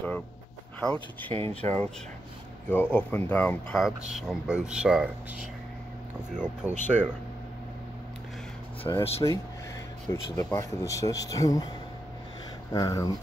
So, how to change out your up and down pads on both sides of your Pulsera. Firstly, go to the back of the system and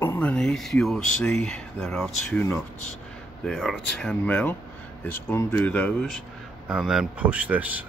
underneath you will see there are two nuts. They are a 10 mil. Is undo those and then push this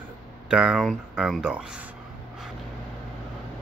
down and off.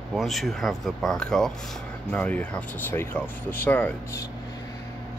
Once you have the back off, now you have to take off the sides.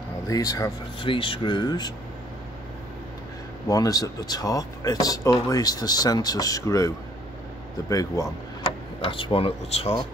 Now these have three screws. One is at the top. It's always the center screw, the big one. That's one at the top,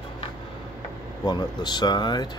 one at the side,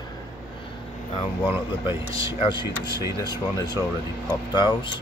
and one at the base. As you can see, this one is already popped out.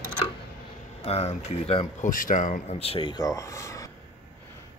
And you then push down and take off.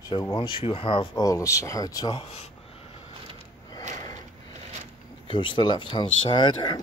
So once you have all the sides off, go to the left hand side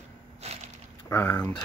and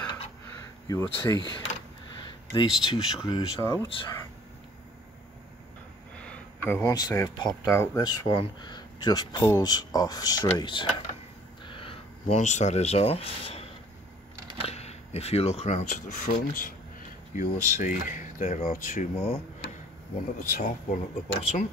you will take these two screws out. And once they have popped out this one just pulls off straight. Once that is off if you look around to the front you will see there are two more one at the top one at the bottom.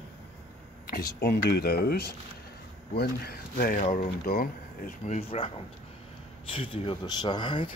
Is undo those when they are undone is move round to the other side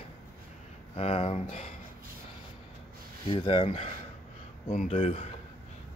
and you then undo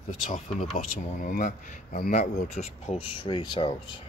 the top and the bottom one on that and that will just pull straight out.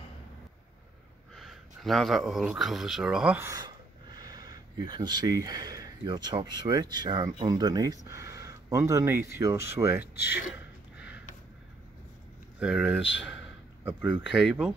Now that all the covers are off you can see your top switch and underneath underneath your switch there is a blue cable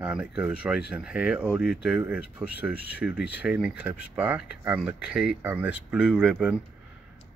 and it goes right in here all you do is push those two retaining clips back and the key and this blue ribbon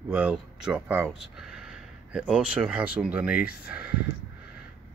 will drop out. It also has underneath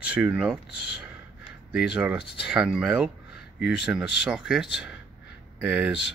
two nuts. These are a 10 mil. In the socket is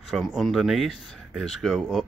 from underneath is go up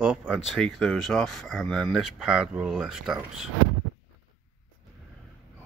up and take those off and then this pad will lift out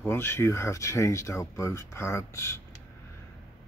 once you have changed out both pads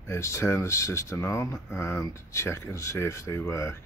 is turn the system on and check and see if they work.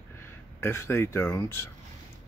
If they don't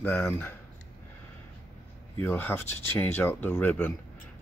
then you'll have to change out the ribbon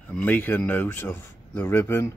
and make a note of the ribbon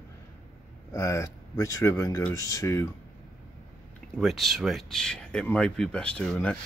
uh, which ribbon goes to which switch. It might be best doing it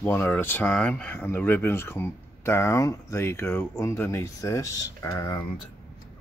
one at a time and the ribbons come down they go underneath this and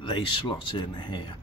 they slot in here.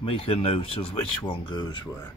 Make a note of which one goes where